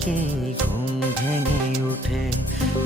কি ঘুম ভেঙে উঠে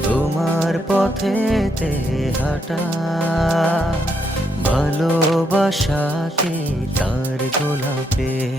তোমার পথেতে হাঁটা। ভালোবাসা কি তার গোলাপে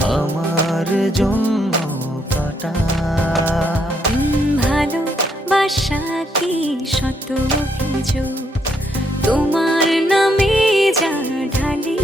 আমার জন্য কাটা। উম, ভালোবাসা কি শত অভিযোগ তোমার নামে যা ঢালি।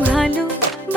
ভালোবাসা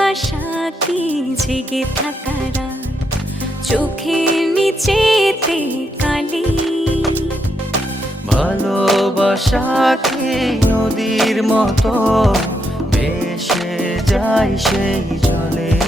কি জেগে থাকা রাত চোখের নিচেতে কালি। ভালোবাসা নদীর মতো? ভেসে যায় সেই জলে।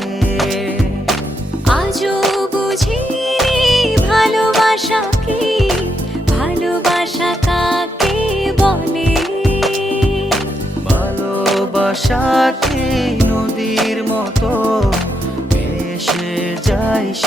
আজও বুঝিনি ভালোবাসা কি? ভালোবাসা কাকে বলে? ভালোবাসা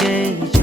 যায়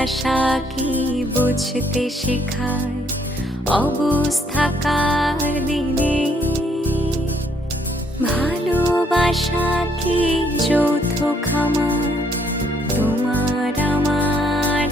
ভালোবাসা কি বুঝতে শেখায় অবস্থাকার দিনে? ভালোবাসা কি যৌথ খামা তোমার আমার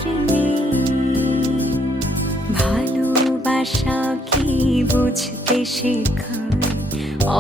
ভালোবাসা কি বুঝতে শেখায়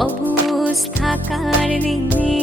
অবস্থাকার দিনে?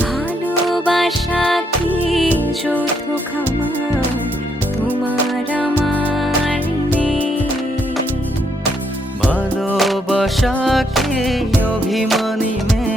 ভালোবাসা কি যৌথ ভালোবাসা কি অভিমানী মে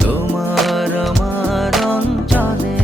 তোমার আমার অঞ্চলে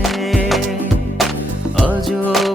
আজ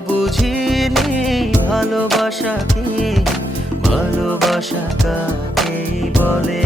বুঝিনি ভালোবাসা কি ভালোবাসা কাকে বলে?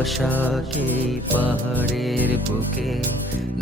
ভালোবাসা কি পাহাড়ের বুকে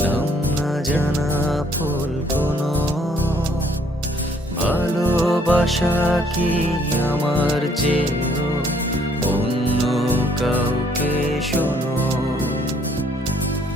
নাম না জানা ফুল কোনো। ভালোবাসা কি আমার চেয়েও অন্য কাউকে শোনো।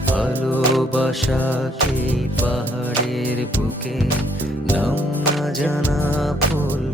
ভালোবাসা কি পাহাড়ের বুকে নাম না জানা ফুল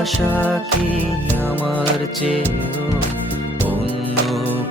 ভালোবাসা কি আমার চেয়েও অন্য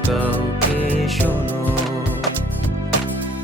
কাউকে শোনো।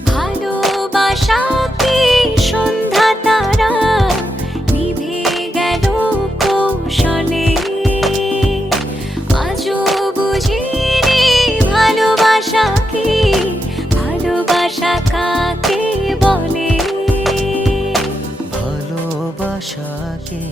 ভালোবাসা কি সন্ধ্যা তারা নিভে গেল কৌশলে? আজও বুঝিনি ভালোবাসা কি ভালোবাসা কাকে বলে? ভালোবাসা কি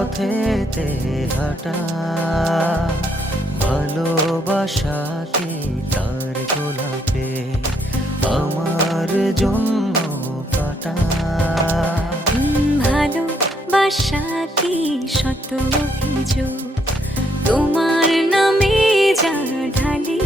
পথেতে হাঁটা। ভালোবাসা কি তার গোলাপে? আমার জন্য কাটা। ভালোবাসা কি শত তোমার নামে যা ঢালি।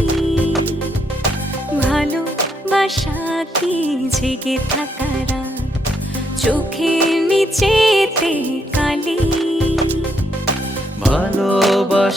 ভালোবাসা কি জেগে থাকা রাত? চোখের নিচেতে কালি।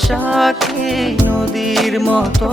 কি নদীর মতো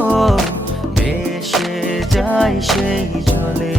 ভেসে যায় সেই জলে।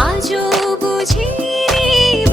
আজও বুঝিনি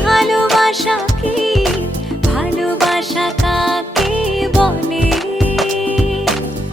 ভালোবাসা কি ভালোবাসা কাকে বলে?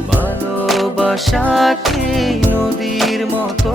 ভালোবাসা কি নদীর মতো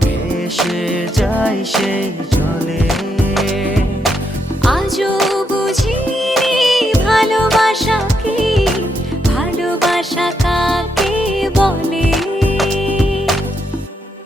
ভেসে যায় সেই জলে।